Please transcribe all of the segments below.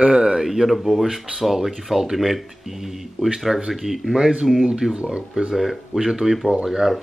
Uh, e ora boas pessoal, aqui fala Ultimate e hoje trago-vos aqui mais um multivlog, pois é, hoje eu estou a ir para o Algarve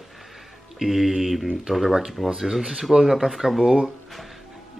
e estou a gravar aqui para vocês, não sei se a qualidade está a ficar boa,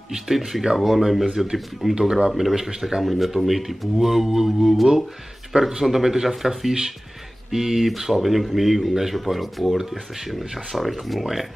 isto tem de ficar bom, não é? Mas eu tipo, como estou a gravar a primeira vez com esta câmera ainda estou meio tipo uou, uou, uou, uou. espero que o som também esteja a ficar fixe e pessoal, venham comigo, um gajo vai para o aeroporto e essas cenas já sabem como é.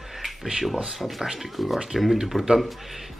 Deixem o vosso fantástico, gosto é muito importante.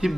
E lá!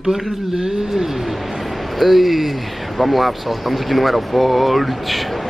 Ei, vamos lá pessoal, estamos aqui no aeroporto.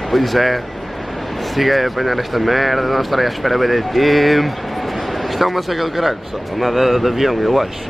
Pois é, siga a apanhar esta merda, não estarei à espera bem de tempo. Isto é uma seca do caralho pessoal, nada de avião eu acho.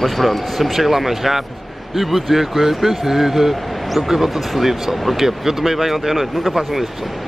Mas pronto, sempre chego lá mais rápido e vou ter com a pesada. Estou com o cabelo todo fodido pessoal, porquê? Porque eu tomei bem ontem à noite, nunca façam isso pessoal.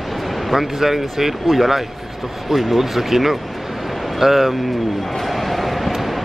Quando quiserem sair, ui, olha aí, estou, ui, nudes aqui não. Um,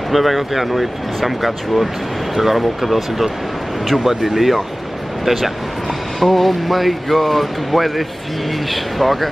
tomei bem ontem à noite, isso é um bocado esgoto. Agora o meu cabelo assim todo juba de leão. Até já. Oh my god, que boé da fixe, foca.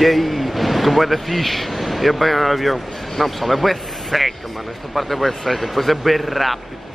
E aí, que boé da fixe. É bem no avião. Não pessoal, é boé seca, mano. Esta parte é boé seca, depois é bem rápido.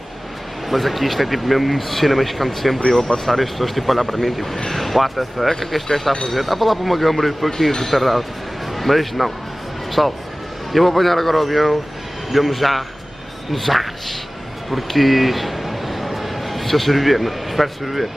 Mas aqui isto é tipo mesmo cena mexicana sempre eu a passar e as pessoas tipo a olhar para mim tipo What the fuck, o que é que este gajo está a fazer? Está a falar para uma câmera e foi aqui retardado. Mas não. Pessoal, eu vou apanhar agora o avião. Vemos já nos ares. Porque se eu sobreviver, não? espero sobreviver.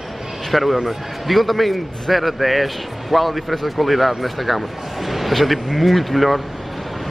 Espero eu, não é? Digam também de 0 a 10 qual a diferença de qualidade nesta câmera Acham tipo muito melhor?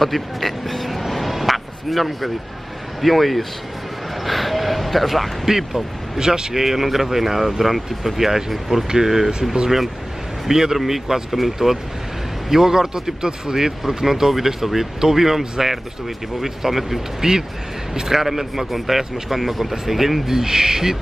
Ou tipo, é, passa-se melhor um bocadinho. Digam aí isso até já, people! Já cheguei, eu não gravei nada durante tipo, a viagem porque simplesmente vim a dormir quase o caminho todo e eu agora estou tipo todo fodido porque não estou a ouvir este ouvido. Estou a ouvir mesmo zero deste ouvido, tipo, ouvido totalmente entupido. Isto raramente me acontece, mas quando me acontece é grande shit.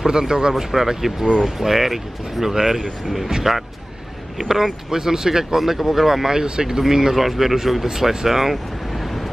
Portanto eu agora vou esperar aqui pelo, pela Erika, pelo filho da Erika, que me buscar. E pronto, depois eu não sei que é, quando é que eu vou gravar mais, eu sei que domingo nós vamos ver o jogo da seleção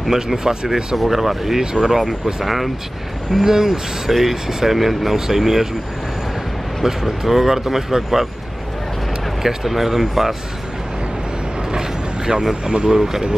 mas não faço ideia se eu vou gravar isso, vou gravar alguma coisa antes, não sei, sinceramente não sei mesmo, mas pronto, eu agora estou mais preocupado que esta merda me passe, realmente está-me a doer o cara do!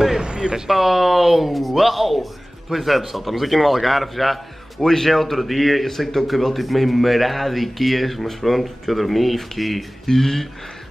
Pois é pessoal, estamos aqui no Algarve já, hoje é outro dia, eu sei que estou com o cabelo tipo meio marado e quias, mas pronto, que eu dormi e fiquei...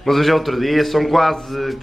Mas hoje é outro dia, são quase...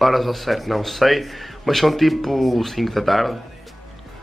Horas ao certo, não sei mas são tipo 5 da tarde.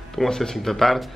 Estão a ser 5 da tarde.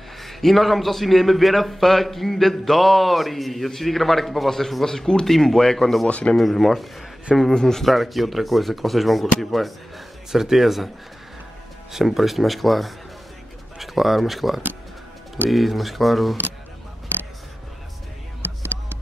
E nós vamos ao cinema ver a fucking The Dory. Eu decidi gravar aqui para vocês, porque vocês curtem bué quando eu vou ao cinema e vos mostro. Sempre vos mostrar aqui outra coisa que vocês vão curtir bué. De certeza. Sempre para isto mais claro. Mais claro, mais claro. Please, mais claro.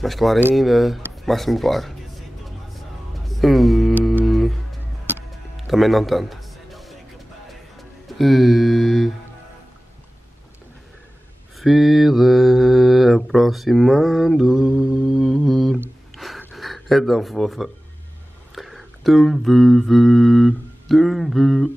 Mais claro ainda. Máximo claro. Hum, também não tanto. Fila aproximando. É tão fofa. Tão fofa. Tão.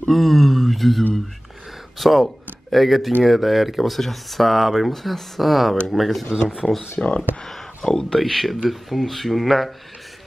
Uh, Jesus. Pessoal, é a gatinha da Erika. Vocês já sabem. Vocês já sabem como é que a situação funciona. Ou deixa de funcionar.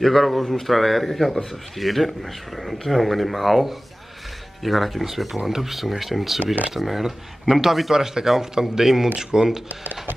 E agora vou-vos mostrar a Erika que ela está a vestir. Mas pronto, é um animal. E agora aqui não se vê planta, por isso um gajo tem de subir esta merda. Não me estou a habituar a esta cama, portanto dei-me um desconto.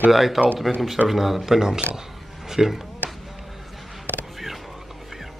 Mas aí tal, também não percebes nada. Pois não, pessoal. Confirmo. Confirmo, confirmo.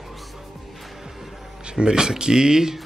Deixa-me ver isto aqui.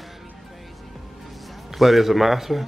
Clareza máxima.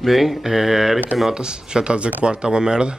Bem, é Erika, nota-se. Já está a dizer que o quarto está uma merda.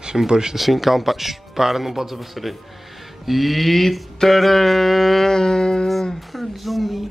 Deixa-me pôr isto assim. Calma, para, para não podes avançar aí. E. Tcharam! Zumbi.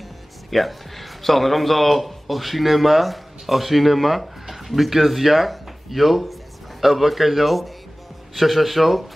Yeah. Pessoal, nós vamos ao, ao cinema. Ao cinema. Because yeah, yo, abacalhau, show, show, show.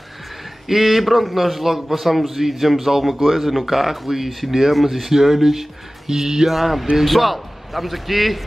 E pronto, nós logo passamos e dizemos alguma coisa no carro e cinemas e cenas. E yeah, beijo. Pessoal, estamos aqui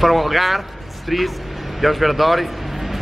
para um Algarve, Street, vamos ver a Dory.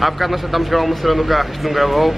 Há bocado nós tentámos gravar uma cena no carro, isto não gravou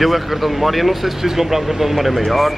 deu erro cartão de memória, eu não sei se preciso comprar um cartão de memória maior,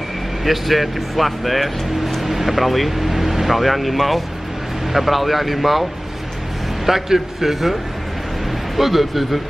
este já é tipo flash 10, é para ali, é para ali animal, é para ali animal, está aqui a princesa, onde é a princesa?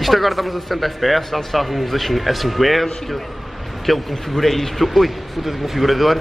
Isto agora estamos a 60 FPS, antes estávamos a 50, que, que ele configurei isto, ui, puta de configurador,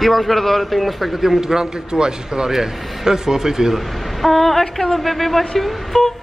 e vamos ver a Dora, tenho uma expectativa muito grande, o que é que tu achas que a Dora é? É fofa e vida. Ah, acho que ela é bem baixinho, fofo.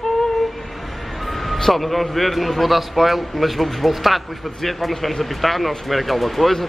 Pessoal, nós vamos ver, não vos vou dar spoiler, mas vou-vos voltar depois para dizer quando nós vamos apitar, nós vamos comer aquela coisa.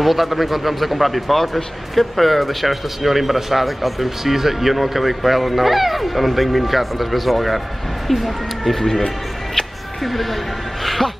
Vou voltar também quando vamos a comprar pipocas, que é para deixar esta senhora embaraçada, que ela também precisa, e eu não acabei com ela, não, eu não tenho vindo cá tantas vezes ao Algarve, Exatamente. infelizmente. Que vergonha. Ah!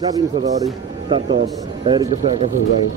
Já vimos a Dori, está top. A Erika foi a casa bem.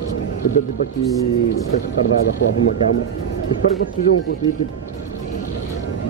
Eu estou tipo aqui, ser retardado a falar para uma. Eu espero que vocês estejam curtir tipo,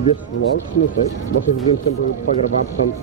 destes vlogs, não sei. Vocês vêm sempre para gravar, portanto,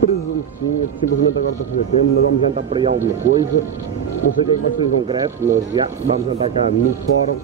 que sim. Simplesmente agora para fazer tempo. Nós vamos jantar para aí alguma coisa. Não sei o que é que ser em concreto, mas já, vamos jantar cá no fórum.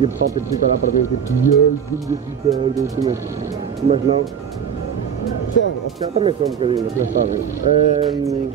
E o pessoal tipo, fica a olhar para mim tipo, ai, que ficar, mas não. Acho que já também sou um bocadinho, vocês sabem. Ehm,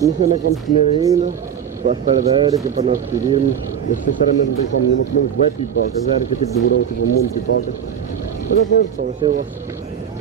não sei onde é que vamos comer ainda. Estou à espera da Erika para nós decidirmos. Mas sinceramente não tenho fome nenhuma. Comemos bué pipocas. A Erika tipo devorou tipo muito pipocas. Mas é bom, pessoal. Assim, eu gosto.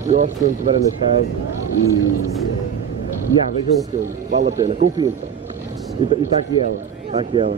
Eu gosto quando estiverem na casa. E. Ya, vejam o filme. Vale a pena. Confiem, pessoal. E está aqui ela. Está aqui ela.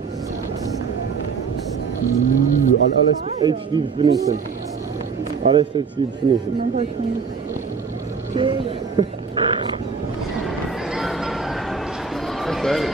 Olha, olha esse HD definition. Olha esse HD definition. Não gosto muito. É sério?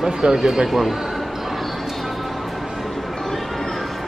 Vai ficar aqui até quando?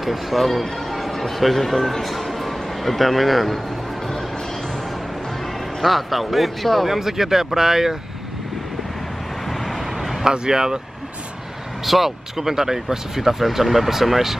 Até sábado. Ou seja, então. Até amanhã, né? Ah, tá, o Bem, outro people, sábado. Viemos aqui até a praia. Aziada. Pessoal, desculpem estar aí com esta fita à frente, já não vai aparecer mais.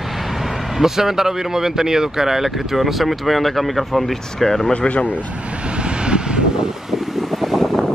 Vocês devem estar a ouvir uma ventania do caralho, acredito eu. Não sei muito bem onde é que é o microfone disto sequer, mas vejam isto.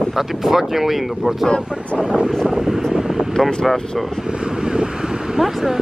Está tipo fucking lindo o Porto Sol. Estou a mostrar às pessoas. Mostra.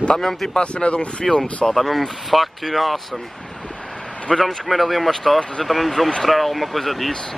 Está mesmo tipo a cena de um filme, pessoal. Está mesmo fucking awesome. Depois vamos comer ali umas tostas. Eu também vos vou mostrar alguma coisa disso.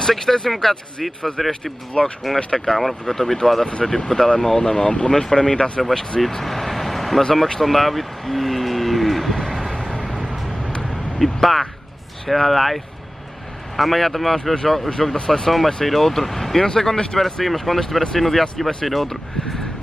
Sei que isto é assim um bocado esquisito fazer este tipo de vlogs com esta câmera, porque eu estou habituado a fazer tipo com o telemóvel na mão. Pelo menos para mim está a ser bem esquisito. Mas é uma questão de hábito e. E pá! Cheira a life. Amanhã também vamos ver o jogo, o jogo da seleção, vai sair outro. E não sei quando este estiver a sair, mas quando este estiver a sair no dia a seguir vai sair outro.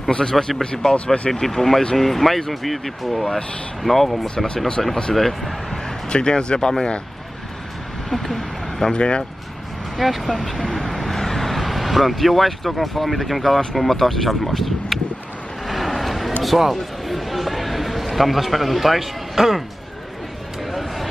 Não sei se vai ser principal, se vai ser tipo mais um, mais um vídeo, tipo às 9 ou uma cena assim, não sei, não faço ideia. O que é que tem a dizer para amanhã? Ok. Vamos ganhar? Eu acho que vamos. Pronto, e eu acho que estou com fome e daqui a um bocado vamos comer uma tosta e já vos mostro. Pessoal, estamos à espera do tais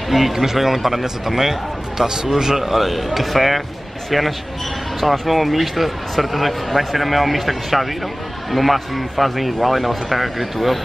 e que nos venham limpar a mesa também. Está suja, olha, café e cenas. Pessoal, vamos comer uma mista, de certeza que vai ser a maior mista que vocês já viram. No máximo fazem igual, e na vossa terra acredito eu.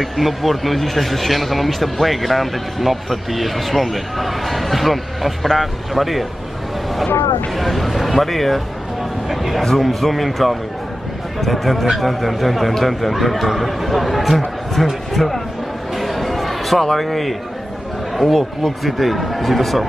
Aqui no Porto não existem estas cenas, é uma mista bem grande, tem tipo 9 fatias, vocês vão ver. Mas pronto, vamos esperar. Maria. Maria. Zoom, zoom incoming. Pessoal, olhem aí. O louco, o loucozito aí. Agitação.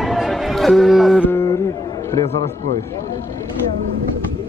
3 horas depois.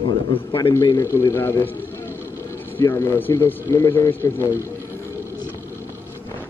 Ora, reparem bem na qualidade deste fiambre. Sintam-se, não vejam este café. O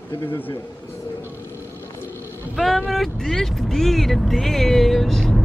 que tens a dizer? Vamos nos despedir. Adeus.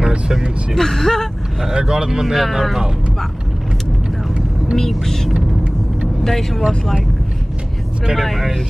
Não, isso foi muito simples. Agora de maneira Não. normal. Vá. Não. Amigos, deixem o vosso like. Para Querem mais?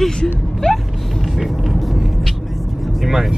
Isso- E mais?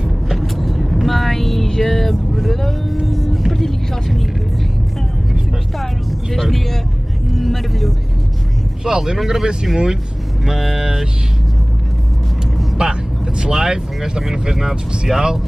Mais. eh, partilhem com os vossos amigos. Se gostaram deste dia maravilhoso. Pessoal, eu não gravei assim muito, mas pá, it's live, um gajo também não fez nada especial.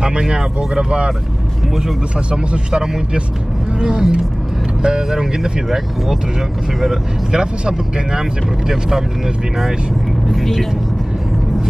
Amanhã vou gravar o meu jogo da seleção, vocês gostaram muito desse. Uh, deram um grande feedback do outro jogo que eu fui ver. Se calhar foi só porque ganhámos e porque teve, estávamos nas finais.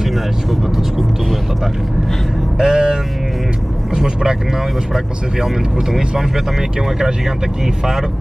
Finais. desculpa, estou desculpa, doente, otário. Um, mas vou esperar que não e vou esperar que vocês realmente curtam isso. Vamos ver também aqui um ecrã gigante aqui em Faro.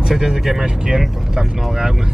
De certeza que é mais pequeno, porque estamos no Algarve.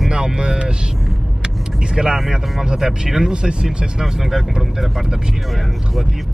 Não, mas calhar amanhã também vamos até a piscina. Não sei se sim, não sei se não, se não quero comprometer a parte da piscina, é muito relativo.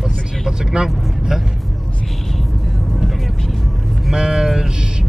Pode ser que sim, pode ser que não. Hã? É mas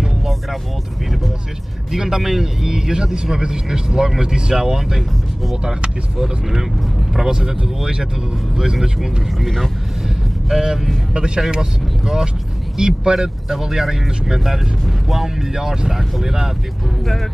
eu logo gravo outro vídeo para vocês. Digam também, e eu já disse uma vez isto neste vlog, mas disse já ontem, vou voltar a repetir se foda-se, não é mesmo? Para vocês é tudo hoje, é tudo dois em dois segundos, mas para mim não. Ahm, para deixarem o vosso gosto e para avaliarem nos comentários quão melhor está a qualidade, tipo,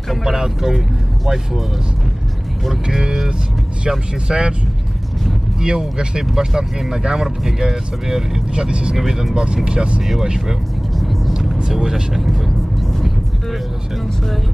comparado com o iPhone. Porque, se- sejamos sinceros, e eu gastei bastante dinheiro na câmara, para quem quer saber, eu já disse isso no vídeo de unboxing que já saiu, acho eu. Saiu hoje, acho que foi. Foi, acho que Não sei.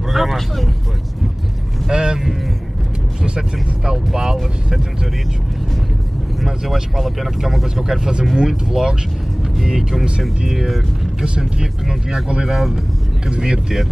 Programaste. Ah, pois foi. Ahm, Custou 700 e tal balas, 700 euritos, mas eu acho que vale a pena porque é uma coisa que eu quero fazer muito vlogs e que eu me sentia, que eu sentia que não tinha a qualidade que devia ter.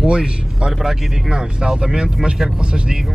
Hoje, olho para aqui e digo, não, isto está altamente, mas quero que vocês digam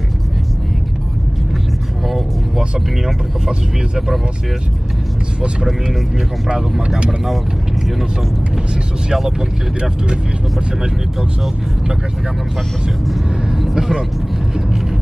a vossa opinião, porque eu faço os vídeos é para vocês. Se fosse para mim, não tinha comprado uma câmera nova, porque eu não sou assim social ao ponto de querer tirar fotografias para parecer mais bonito do que sou, que esta câmera me faz parecer. Mas pronto.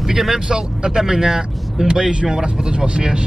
Fiquem bem, pessoal. Até amanhã. Um beijo e um abraço para todos vocês.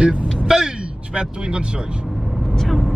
E feitos! Espero em condições. Tchau.